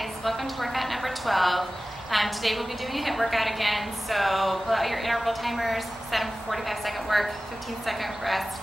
guys, welcome to workout number 12. Um, today we'll be doing a HIIT workout again, so pull out your interval timers, set them for 45 second work, 15 second rest,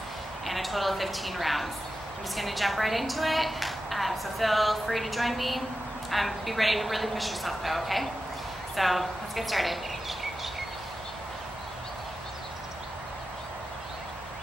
and a total of 15 rounds. I'm just going to jump right into it, um, so feel free to join me. Um, be ready to really push yourself though, okay? So let's get started.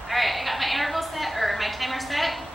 Alright, I got my interval set, or my timer set.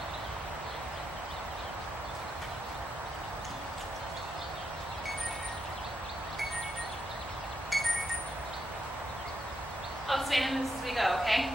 I'll swing as we go, okay?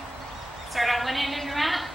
Start on one end of your mat,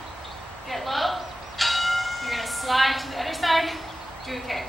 get low. You're gonna slide to the other side, do a kick.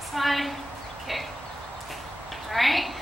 Slide, kick. All right?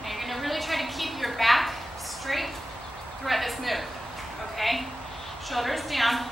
Now you're gonna really try to keep your back straight throughout this move, okay? Shoulders down,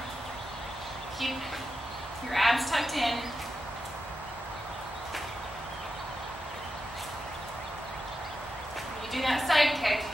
keep your abs tucked in, do that side kick,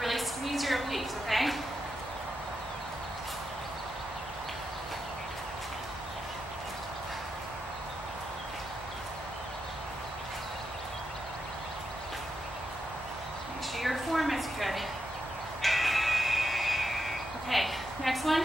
really squeeze your obliques, okay? Make sure your form is good. Okay, next one,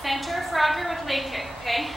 center frogger with leg kick, okay?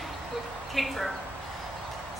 Kick through.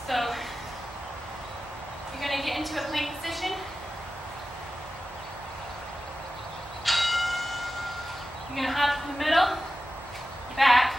So, you're gonna get into a plank position. In the middle, back,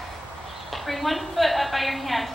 bring one foot up by your hand,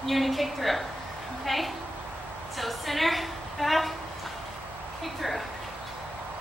and you're going to kick through, okay? So center, back, kick through.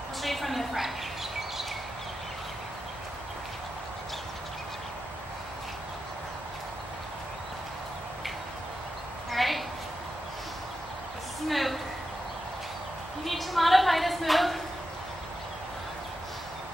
I'll show you from the front. All right? This is move. You need to modify this move.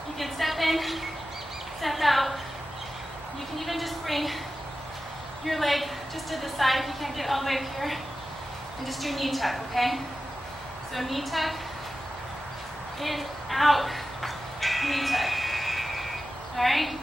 You can step in, step out. You can even just bring your leg just to the side if you can't get all the way up here. And just do knee tuck, okay? So knee tuck, in, out, knee tuck. All right?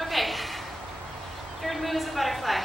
Okay. Third move is a butterfly.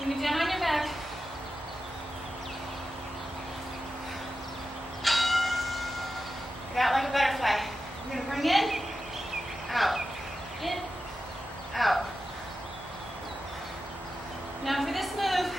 You can down on your back. Get out like a butterfly. You're gonna bring in, out, in, out. Now for this move,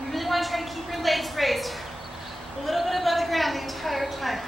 you really want to try to keep your legs raised a little bit above the ground the entire time.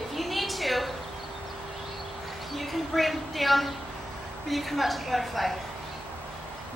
If you need to, you can bring down where you come out to the butterfly.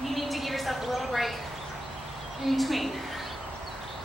You need to give yourself a little break in between.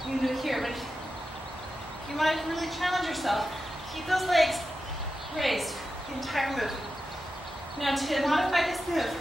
You can do it here, but if you want to really challenge yourself, keep those legs raised the entire move. Now to modify this move,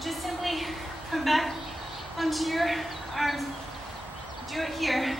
just simply come back onto your arms. Do it here,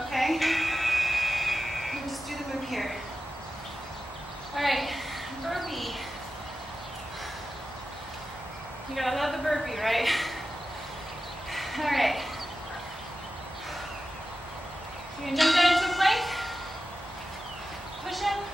okay? And just do the move here. All right, burpee. You gotta love the burpee, right? All right. You can jump down into a plank. Push up.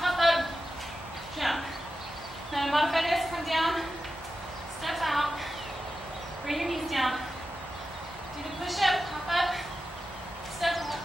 Hop up. Jump. Now to modify this, come down. Step out. Bring your knees down. Do the push up, hop up. Step up.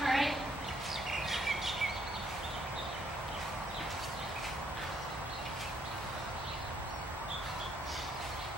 All right.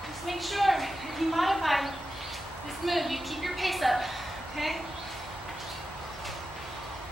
Just make sure if you modify this move, you keep your pace up, okay?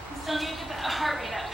You still need to get that heart rate up.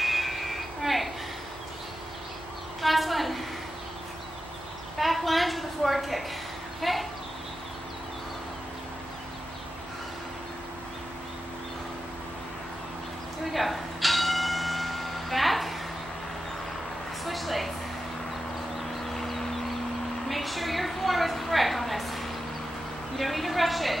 You don't need to rush it.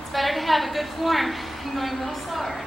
It's better to have a good form and going a little slower.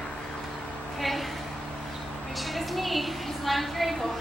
Okay? Make sure this knee is lined with your ankle.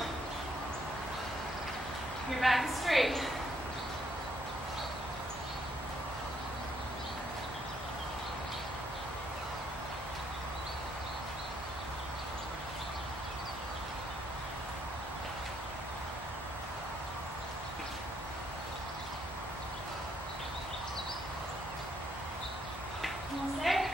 Your back is straight.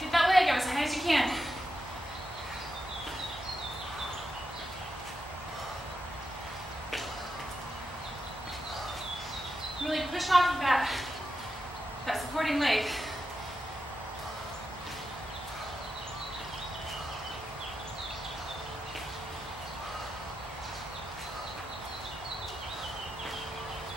Get that leg up as high as you can. Really push off of that, that supporting leg.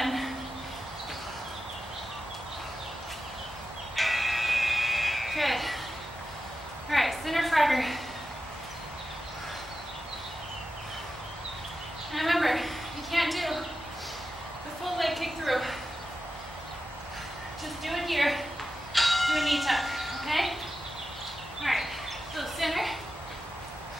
one.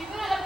기분을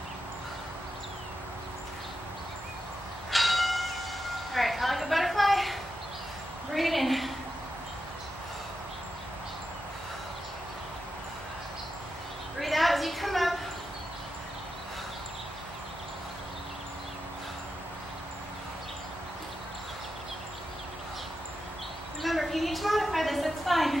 fine.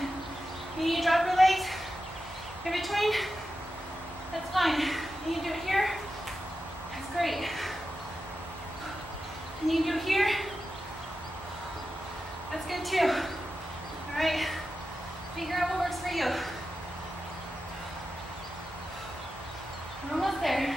You need to drop your legs in between, that's fine. You need to do it here, that's great. And you do it here, that's good too. All right, figure out what works for you. We're almost there.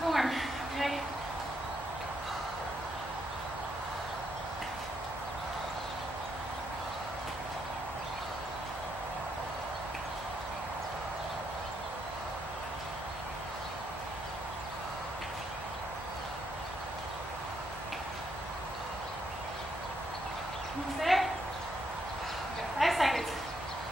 form, okay?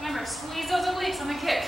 Remember, squeeze those obliques on the kick.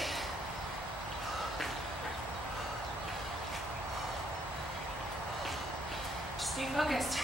Stay focused.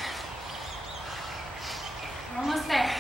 We're almost there.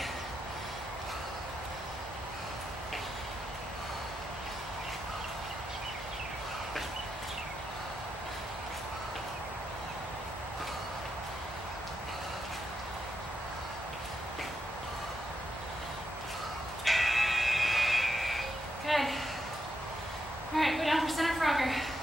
Get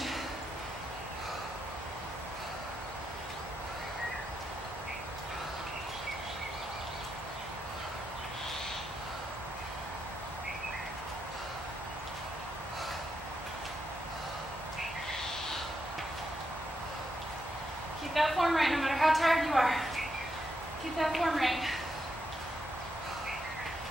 Keep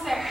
almost there.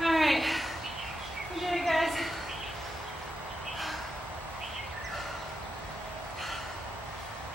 All right, we did it guys.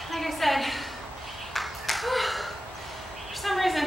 Like I said, for some reason,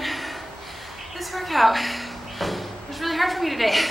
this workout was really hard for me today.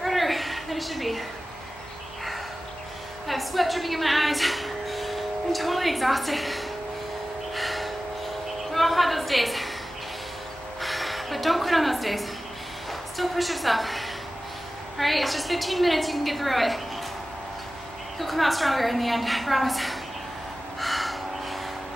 Harder than it should be. Sweat dripping in my eyes. I'm totally exhausted. We all have those days. But don't quit on those days. Still push yourself. All right, it's just 15 minutes, you can get through it. You'll come out stronger in the end, I promise.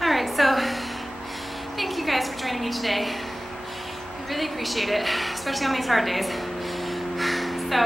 All right, so thank you guys for joining me today. I really appreciate it, especially on these hard days. So,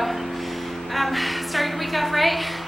um, start your week off right.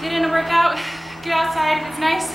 Get in a workout, get outside if it's nice.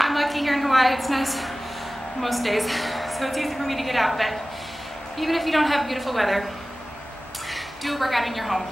I'm lucky here in Hawaii, it's nice most days, so it's easy for me to get out, but even if you don't have beautiful weather, do a workout in your home.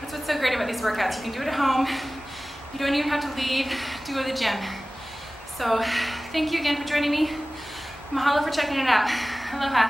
That's what's so great about these workouts. You can do it at home. You don't even have to leave to go to the gym. So thank you again for joining me. Mahalo for checking it out. Aloha.